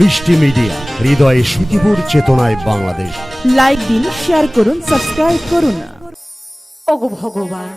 মিষ্টি মিডিয়া হৃদয়ে সুখীপুর চেতনায় বাংলাদেশ। লাইক দিন শেয়ার করুন সাবস্ক্রাইব করুন। ওগো ভগবান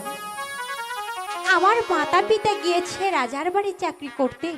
আমার মাতা পিতা গিয়েছে রাজার বাড়ি চাকরি করতে।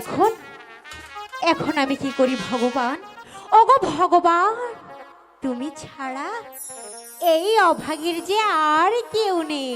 এখন এখন আমি কি করি ভগবান? ওগো ভগবান তুমি ছাড়া এই অভাগীর যে আর কেউ নেই।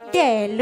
গেল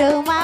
的吗？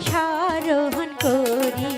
স্মরণ করি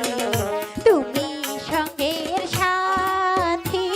তুমি সঙ্গের সাথী।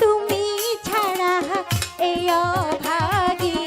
তুমি ছাড়া এই অভাগী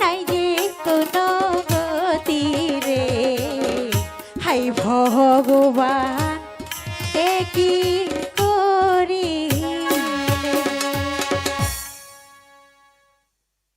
নাই যে কোনো গতি রে হাই ভগবান।